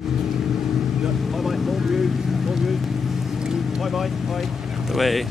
Bye bye, all view, all view. Bye bye, bye. The way.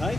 Hey?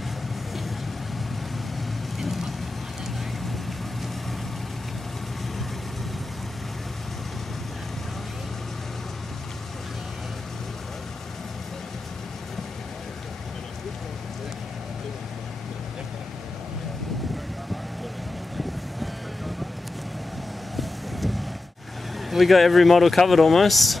We got every model covered almost.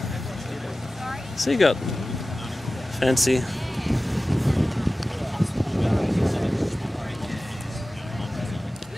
So you got fancy.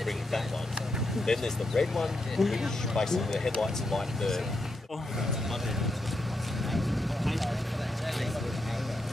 Bring that one. Then there's the red one, which basically the headlights are like the.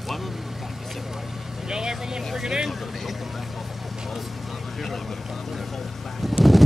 One on the back is separated. Yo, everyone bring it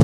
in.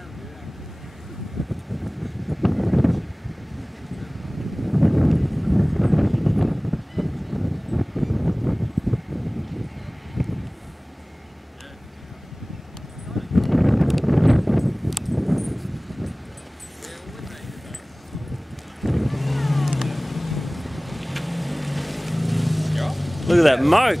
Look at that moke.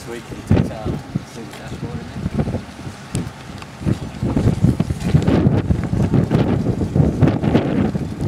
Sweet, can you take the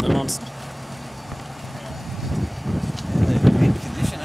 in? A monster. Condition, eh?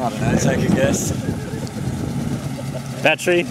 I don't know, take a guess. Battery.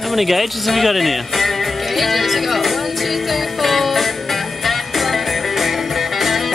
How many gauges have you got in here? Agents, I got one, two, three, four.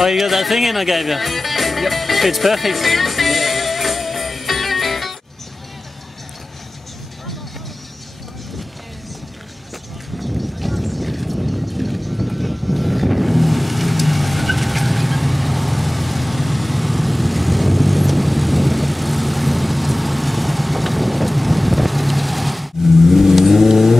Oh, you got that thing in I gave you? Yep. It's perfect.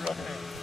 running.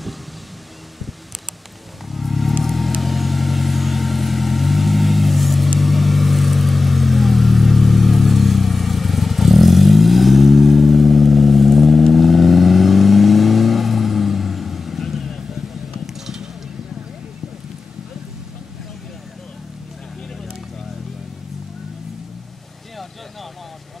Yeah.